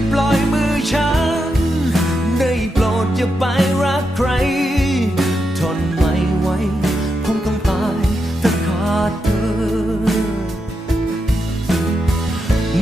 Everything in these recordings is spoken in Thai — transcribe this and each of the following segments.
าปล่อยมือฉัน ได้โปรดอย่าไปรักใคร ทนไม่ไหวคงต้องตายถ้าขาดเธอ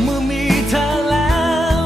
เมื่อมีเธอแล้ว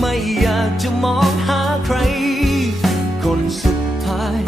ไม่อยากจะมองหาใคร คนสุดท้าย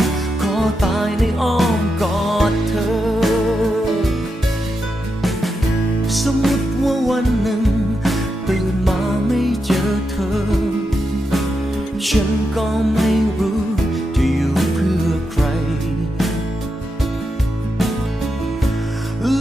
ขอตายในอ้อมกอดเธอ สมมติว่าวันหนึ่ง ตื่นมาไม่เจอเธอ ฉันก็ไม่รู้จะอยู่เพื่อใคร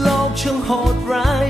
โลกช่างโหดร้าย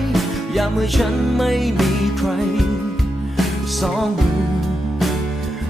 อย่าเมื่อฉันไม่มีใคร สองมือ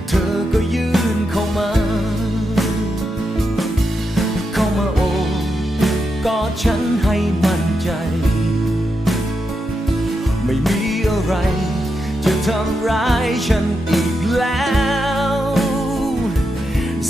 เธอก็ยื่นเข้ามา เข้ามาโอบกอดฉันให้มั่นใจ ไม่มีอะไร จะทำร้ายฉันอีกแล้ว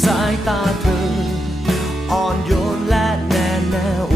สายตาเธอ อ่อนโยนและแน่แน่ว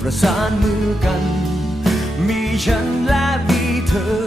ประสานมือกัน มีฉันและมีเธอ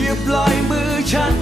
อย่าปล่อยมือฉัน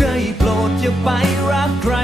ได้โปรดอย่าไปรักใคร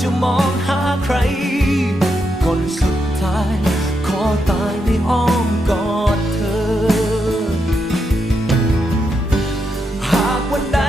จะมองหาใคร คนสุดท้าย ขอตายในอ้อมกอดเธอ หากวันใด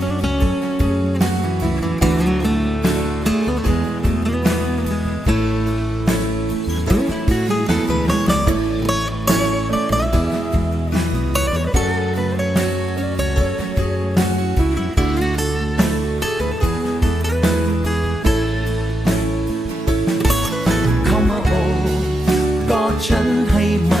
chân hay mây